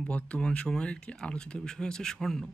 বর্তমান সময়ের একটি আলোচিত বিষয় হচ্ছে স্বর্ণ।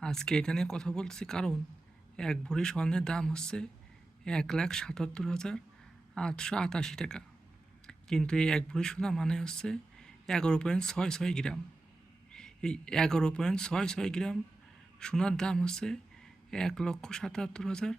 আজকে এটা নিয়ে কথা বলছি কারণ এক ভরি স্বর্ণের দাম হচ্ছে এক লাখ সাতাত্তর হাজার আটশো আটাশি টাকা। কিন্তু এই এক ভরি সোনা মানে হচ্ছে এগারো পয়েন্ট ছয় ছয় গ্রাম। এই এগারো পয়েন্ট ছয় ছয় গ্রাম সোনার দাম হচ্ছে এক লক্ষ সাতাত্তর হাজার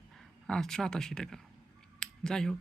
আটশো আটাশি টাকা। যাই হোক,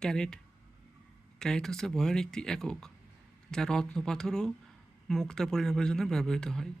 ক্যারেট। ক্যারেট হচ্ছে ভয়ের একটি একক, যা রত্ন পাথর ও মুক্তা পরিমাপের জন্য ব্যবহৃত হয়।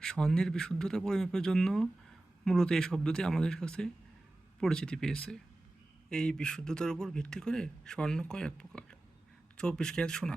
স্বর্ণের বিশুদ্ধতা পরিমাপের জন্য মূলত এই শব্দটি আমাদের কাছে পরিচিতি পেয়েছে। এই বিশুদ্ধতার উপর ভিত্তি করে স্বর্ণ কয়েক প্রকার? চব্বিশ ক্যারেট সোনা,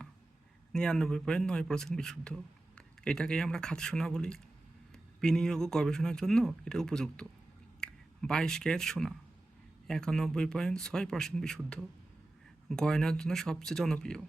নিরানব্বই পয়েন্ট নয় পার্সেন্ট বিশুদ্ধ। এটাকেই আমরা খাত সোনা বলি। বিনিয়োগ ও গবেষণার জন্য এটা উপযুক্ত। বাইশ ক্যারেট সোনা, একানব্বই পয়েন্ট ছয় পার্সেন্ট বিশুদ্ধ। গয়নার জন্য সবচেয়ে জনপ্রিয়।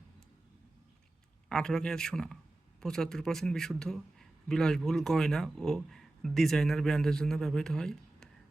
আঠারো ক্যারেট সোনা পঁচাত্তর পার্সেন্ট বিশুদ্ধ বিলাসবহুল গয়না ও ডিজাইনার ব্র্যান্ডের জন্য ব্যবহৃত হয়।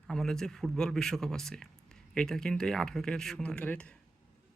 আমাদের যে ফুটবল বিশ্বকাপ আছে এটা কিন্তু এই আঠারো ক্যারেট সোনা ক্যারেট।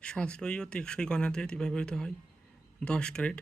সাশ্রয়ী ও টেকসই গয়নাতে এটি ব্যবহৃত হয়। দশ ক্যারেট।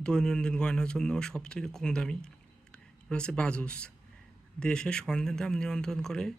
দৈনন্দিন গয়নার জন্য সবচেয়ে কম দামি এটা হচ্ছে বাজুস। দেশে স্বর্ণের দাম নিয়ন্ত্রণ করে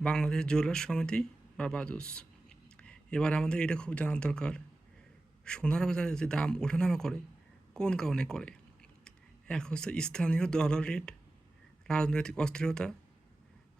বাংলাদেশ জুয়েলার্স সমিতি বা বাজুস। এবার আমাদের এটা খুব জানার দরকার। সোনার বাজারে যে দাম ওঠানামা করে কোন কারণে করে? এক হচ্ছে স্থানীয় ডলার রেট রাজনৈতিক অস্থিরতা,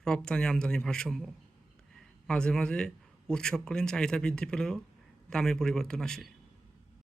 রপ্তানি আমদানি ভারসাম্য। মাঝে মাঝে উৎসবকালীন চাহিদা বৃদ্ধি পেলেও দামে পরিবর্তন আসে।